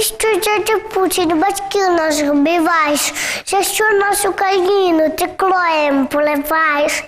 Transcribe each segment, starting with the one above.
що дядя Путін батьків нас вбиваєш, за що нашу країну ти кроєм поливаєш,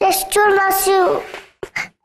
за що наші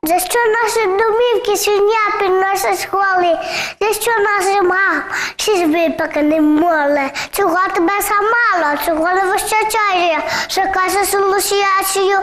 за що наші домівки свиня під наші школи, за що наша мама всі випаки не моле, чого тебе замало, чого не вистачає, що каже солосіацію,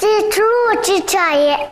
ти тручичає.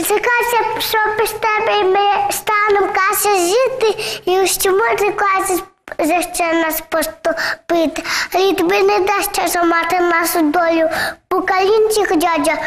Закаже, що без тебе ми станемо каже жити, і чому ти кажеш, за що нас поступити. Рід би не дасть замати нашу долю. Покалінчик дядя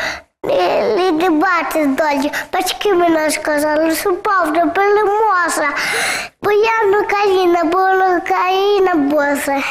не бачить долі. Батьки мене сказали, що правда переможе. Бо я на коліна, була країна Божа.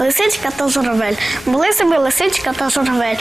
Лисичка та журавель. Були собі лисичка та журавель.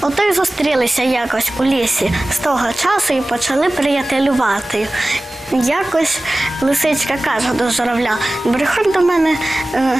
Ото й зустрілися якось у лісі. З того часу і почали приятелювати. Якось лисичка каже до журавля: приходь до мене, е,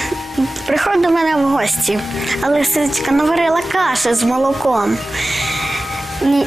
приходь до мене в гості. А лисичка наварила каші з молоком.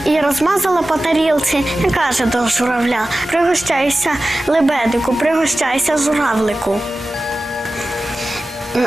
І, розмазала по тарілці і каже до журавля: пригощайся лебедику, пригощайся журавлику.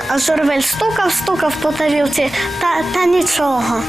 А журавель стукав, стукав по тарілці, та, та нічого.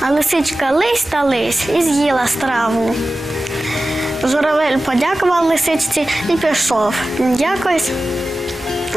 А лисичка лись та лись і з'їла страву. Журавель подякував лисичці і пішов. Якось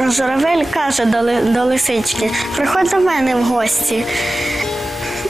журавель каже до, до лисички: приходь до мене в гості.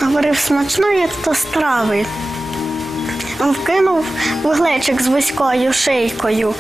Говорив смачної то страви. Вкинув в глечик з вузькою шийкою.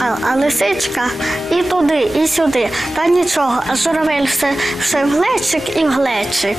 А, а лисичка і туди, і сюди, та нічого, а журавель все, все в глечик і в глечик.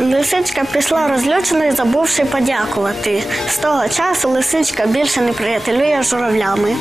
Лисичка пішла розлюченою, забувши подякувати. З того часу лисичка більше не приятелює журавлями.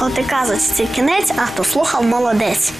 От і казочці кінець, а хто слухав молодець.